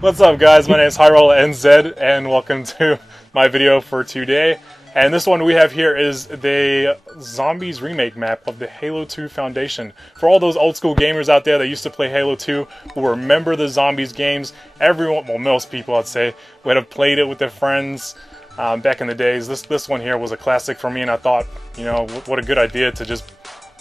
What's up guys, my name is Highrolla NZ and welcome to my video for today. And this one we have here is the Zombies remake map of the Halo 2 Foundation. For all those old school gamers out there that used to play Halo 2, who remember the Zombies games, everyone, well most people I'd say, would have played it with their friends um, back in the days. This, this one here was a classic for me and I thought, you know, what a good idea to just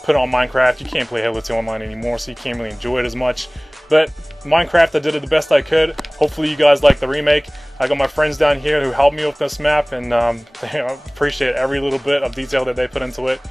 put on Minecraft. You can't play Halo 2 online anymore, so you can't really enjoy it as much. But Minecraft, I did it the best I could. Hopefully, you guys like the remake. I got my friends down here who helped me with this map, and um, appreciate every little bit of detail that they put into it.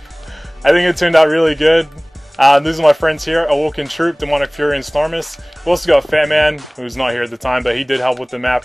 I think it turned out really good. Uh, these are my friends here, Awoken Troop, Demonic Fury, and Snarmus. We also got Fat Man, who's not here at the time, but he did help with the map.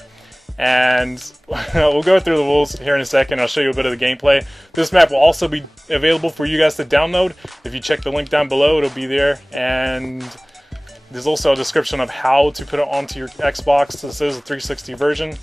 And we'll go through the rules here in a second. I'll show you a bit of the gameplay. This map will also be available for you guys to download. If you check the link down below, it'll be there. And there's also a description of how to put it onto your Xbox. This is a 360 version.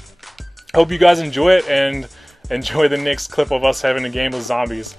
Hope you guys enjoy it and enjoy the next clip of us having a game with zombies.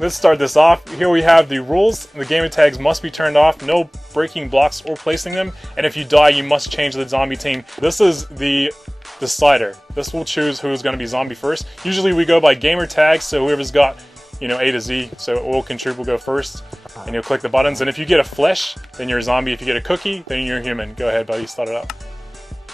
Let's start this off. Here we have the rules. The gamer tags must be turned off. No breaking blocks or placing them. And if you die, you must change the zombie team. This is the decider. This will choose who's going to be zombie first. Usually we go by gamer tags, so whoever's got, you know, A to Z. So Oil Contribute will go first and you'll click the buttons. And if you get a flesh, then you're a zombie. If you get a cookie, then you're a human. Go ahead, buddy. Start it up.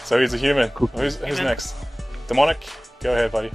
So he's a human. Who's, who's next? Demonic? Go ahead, buddy.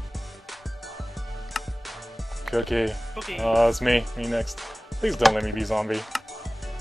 Cookie. Cookie. Oh, it's me. Me next. Please don't let me be zombie.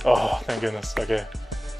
Oh, thank goodness. Okay.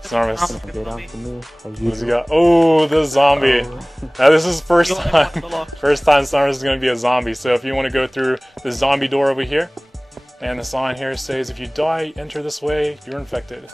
Snarmus. Get on to me. Who's he got? Oh, the zombie. Oh. Now this is first time. unlock the lock. First time Snarmus is going to be a zombie. So if you want to go through the zombie door over here, and the sign here says if you die, enter this way, you're infected.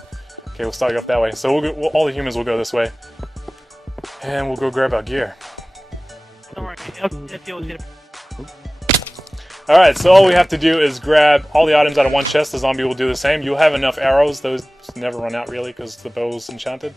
Okay, we'll start you off that way. So we'll go, we'll, all the humans will go this way. And we'll go grab our gear. Don't worry, if if get Alright, so all we have to do is grab all the items out of one chest. The zombie will do the same. You'll have enough arrows. Those never run out, really, because the bow's enchanted.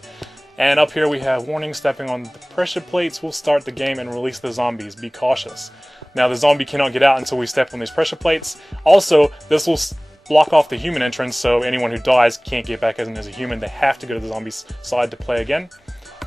And up here we have warning, stepping on the pressure plates will start the game and release the zombies. Be cautious. Now the zombie cannot get out until we step on these pressure plates. Also, this will block off the human entrance, so anyone who dies can't get back as a human. They have to go to the zombie's side to play again.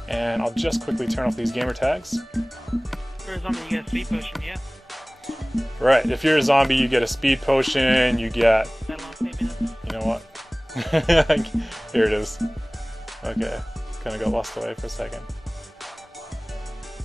And I'll just quickly turn off these gamer tags. for a zombie, you a potion, yeah? Right, if you're a zombie, you get a speed potion, you get That last eight minutes. You know what? Here it is. Okay. Kind of got lost away for a second.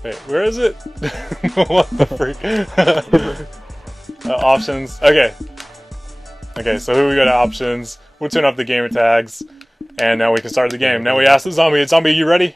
Wait, where is it? what the freak? uh, options. Okay. Okay, so here we go to options. We'll turn up the gamer tags. And now we can start the game. Now we ask the zombie, zombie, you ready?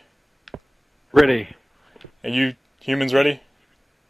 Ready. Are you humans ready?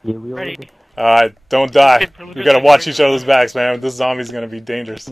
Yeah, we are Ready. already. Alright, don't die. We'll We just gotta watch each other's backs, man. This zombie's gonna be dangerous.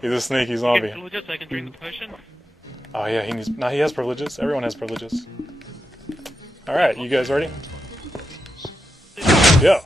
He's a sneaky zombie. privileges I can drink the potion. Oh yeah, he needs. No, he has privileges. Everyone has privileges. All right, you guys ready? Yeah.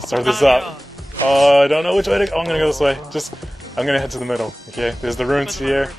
Start this up. Uh, I don't know which way to. go. I'm gonna go this way. Just, I'm gonna head to the middle. Okay. There's the runes here.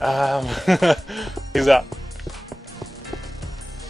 Um, he's out.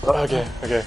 Okay. Okay.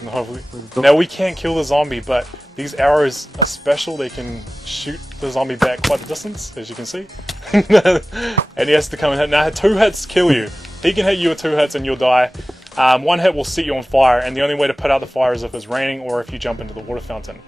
And hopefully. Now we can't kill the zombie, but these arrows are special. They can shoot the zombie back quite a distance, as you can see. and he has to come and hit. Now two hits kill you. He can hit you with two hits and you'll die. Um, one hit will set you on fire, and the only way to put out the fire is if it's raining or if you jump into the water fountain.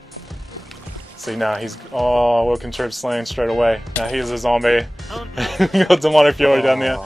See now he's oh Wilkin Church slain straight away. Now he's a zombie. Oh no. you got Demonic Fury down there.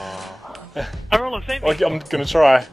I roll a save. Okay, I'm gonna try.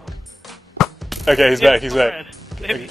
Okay, he's back. He's back. Maybe.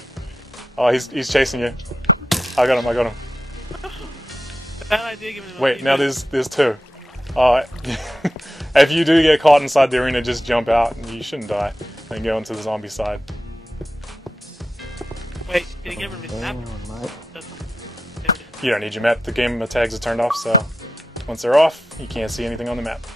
Oh, he's he's chasing you. I got him. I got him. Bad idea giving him Wait, now there's there's two. Uh, if you do get caught inside the arena, just jump out and you shouldn't die. And go into the zombie side. Wait, did he get rid of his map? Damn, mate. That's- You don't need your map. The game tags are turned off, so once they're off, you can't see anything on the map.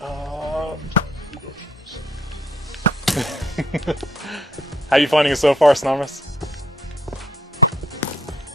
Uh... How are you finding it so far, Snarmus?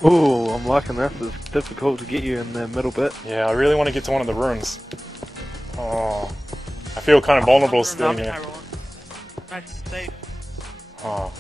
Ooh, I'm liking this. It's difficult to get you in the middle bit. Yeah, I really want to get to one of the rooms. Oh, I feel kind of vulnerable After a here. I roll. Nice and safe. Oh.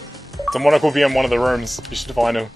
Demonic will be in one of the rooms. You should find him.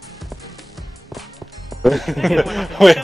Wait.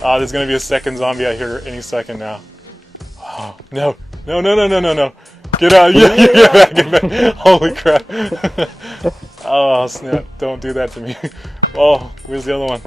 Ah, there's gonna be a second zombie out here any second now. Oh, no. No, no, no, no, no, no. Get out. Yeah, yeah, get back, get back. Holy crap. oh, snap. Don't do that to me. Oh, where's the other one?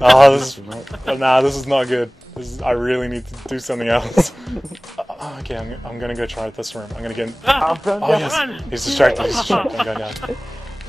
Oh, this is, nah, this is not good. This is, I really need to do something else. Uh, okay, I'm, I'm gonna go try this room. I'm gonna get. Ah, I've Oh yes, he's distracted. He's distracted. I'm going down.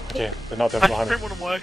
Okay, they're not there my behind me. sprint wouldn't work.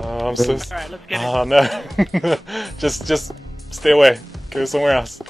Oh, I'm so. Alright, let's get it. Oh no! just, just stay away. Go somewhere else.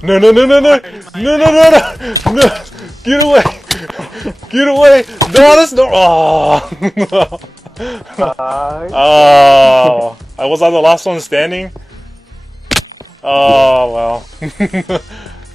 No, no, no, no, no, no, no, no, no, no! Get away! Get away! No, that's not. Oh! Bye. oh! I was I the last one standing? Oh well.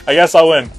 I guess I win.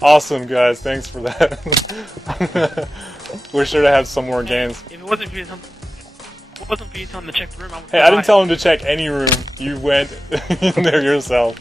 Awesome, guys. Thanks for that. We're sure to have some more games. If it wasn't for you, it wasn't for you telling him to check the room, I would Hey, I didn't tell him to check any room. You went in there yourself.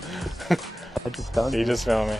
I just found He you. just found me.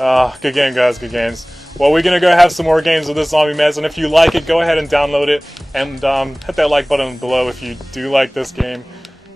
Ah, good game, guys. Good games. Well, we're gonna go have some more games with this zombie mess, and if you like it, go ahead and download it, and um, hit that like button below if you do like this game.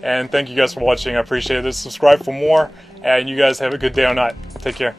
And thank you guys for watching. I appreciate it. Subscribe for more, and you guys have a good day or night. Take care.